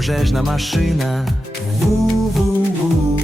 пожежна машина. Ву-ву-ву.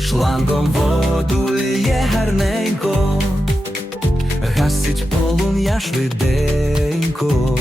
Шлангом воду лє гарненько, гасить полум'я швиденько.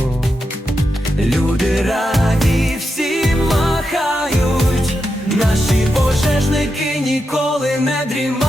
Люди раді всі махають, наші пожежники ніколи не дрімають.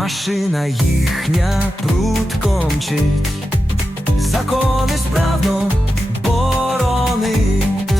Машина їхня прудко мчить, закони справно боронить.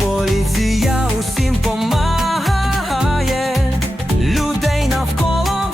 Поліція усім помагає, людей навколо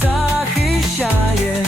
захищає,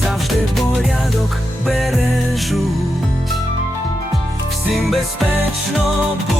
завжди порядок бережуть, всім безпечно буде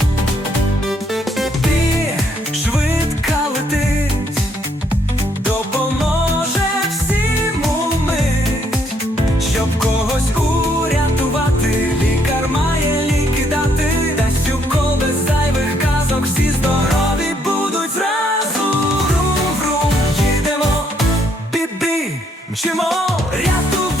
рятувати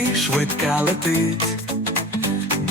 Бі-бі-бі, швидка летить,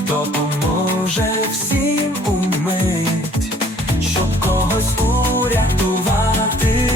допоможе всім умить, щоб когось урятувати.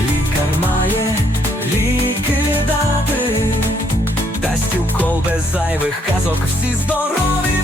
Лікар має ліки дати, дасть укол без зайвих казок, всі здорові